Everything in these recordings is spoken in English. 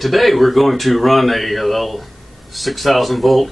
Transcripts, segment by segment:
Today we're going to run a, a little 6,000 volt,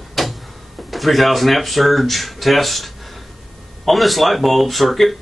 3,000 amp surge test on this light bulb circuit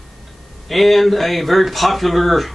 and a very popular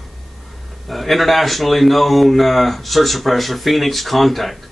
uh, internationally known uh, surge suppressor, Phoenix Contact,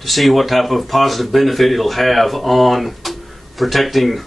to see what type of positive benefit it'll have on protecting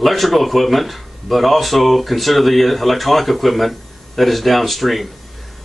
electrical equipment, but also consider the electronic equipment that is downstream.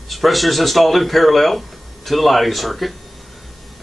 Suppressor is installed in parallel to the lighting circuit.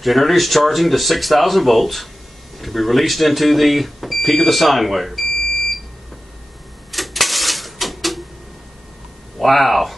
Generator is charging to 6,000 volts to be released into the peak of the sine wave. Wow.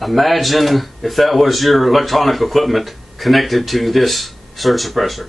Imagine if that was your electronic equipment connected to this surge suppressor.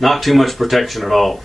Not too much protection at all.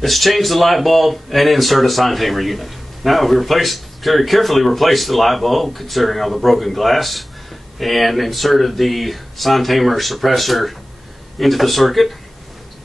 Let's change the light bulb and insert a SineTamer unit. Now we replaced, very carefully replaced the light bulb considering all the broken glass and inserted the SineTamer suppressor into the circuit.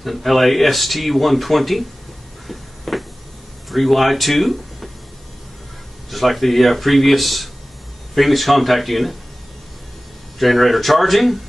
An LAST 120 3Y2 just like the uh, previous Phoenix contact unit. Generator charging.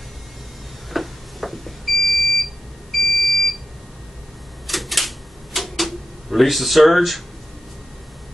Release the surge.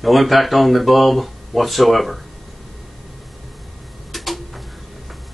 No impact on the bulb whatsoever.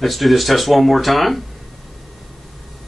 Let's do this test one more time.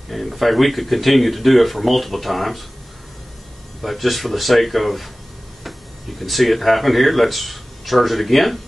And in fact, we could continue to do it for multiple times. But just for the sake of, you can see it happen here, let's charge it again.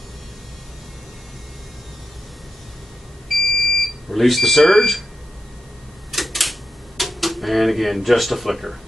Release the surge. And again, just a flicker.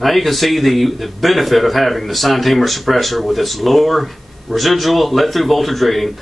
Now you can see the, the benefit of having the SineTamer suppressor with its lower residual let-through voltage rating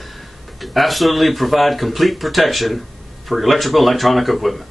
to absolutely provide complete protection for your electrical and electronic equipment.